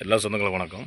எல்லா சொந்தங்களும் வணக்கம்.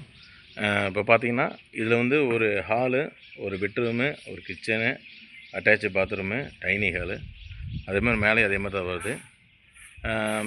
இப்போ பார்த்தீங்கன்னா இதில் வந்து ஒரு ஹாலு ஒரு பெட்ரூமு ஒரு kitchen attach bathroom dining hall அதே மாதிரி மேலே அதே மாதிரி தான் வருது.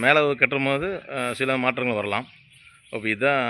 மேலே கட்டும் போது சில மாற்றங்கள் வரலாம். அப்போ இதுதான்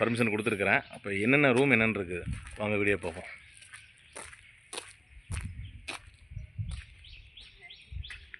பர்மிஷன் கொடுத்துருக்குறேன். அப்போ என்னென்ன ரூம் என்னென்னு இருக்குது வாங்க வீடியோ போகும்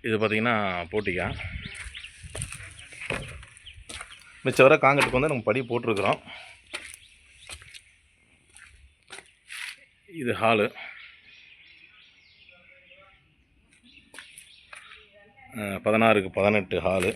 இது பார்த்தீங்கன்னா போட்டிக்கா? மிச்சம் வர காங்கிரீட்டுக்கு வந்து நம்ம படி போட்டிருக்கிறோம். இது ஹாலு. பதினாறுக்கு பதினெட்டு ஹாலு.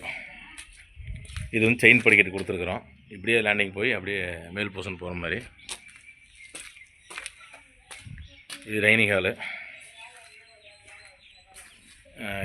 இது வந்து செயின் படிக்கட்டு கொடுத்துருக்குறோம். இப்படியே லேண்டிங் போய் அப்படியே மேல் போர்ஷன் போகிற மாதிரி. இது டைனிங் ஹாலு.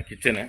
கிச்சனு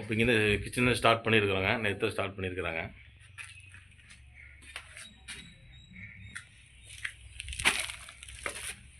இப்போ இங்கேருந்து கிச்சனை ஸ்டார்ட் பண்ணியிருக்கிறாங்க நேற்று ஸ்டார்ட் பண்ணியிருக்கிறாங்க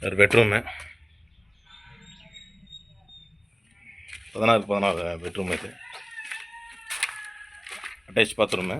ஒரு பெட்ரூமு பதினாறு பதினாறு பெட்ரூம் இது. அட்டாச் பாத்ரூமு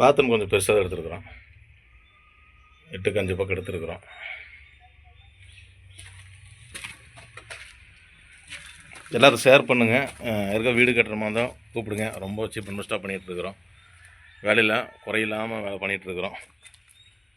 பாத்ரூம் கொஞ்சம் பெருசாக தான் எடுத்துருக்குறோம். எட்டுக்கு அஞ்சு பக்கம் எடுத்துருக்குறோம். எல்லோரும் ஷேர் பண்ணுங்கள் இருக்க வீடு கட்டுற மாதிரி தான் கூப்பிடுங்க. ரொம்ப சீப் அண்ட் பெஸ்ட்டாக பண்ணிகிட்ருக்குறோம் வேலையில் குறையில்லாமல் வேலை பண்ணிகிட்ருக்குறோம்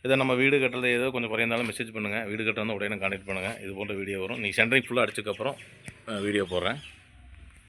இதை நம்ம வீடு கட்டுறது ஏதோ கொஞ்சம் குறைந்தாலும் மெசேஜ் பண்ணுங்கள் வீடு கட்டுறது உடனே கான்டெக்ட் பண்ணுங்கள் இது போன்ற வீடியோ வரும். நீங்கள் சென்ட்ரிங் ஃபுல்லாக அடிச்சதுக்கப்புறம் வீடியோ போடுறேன்.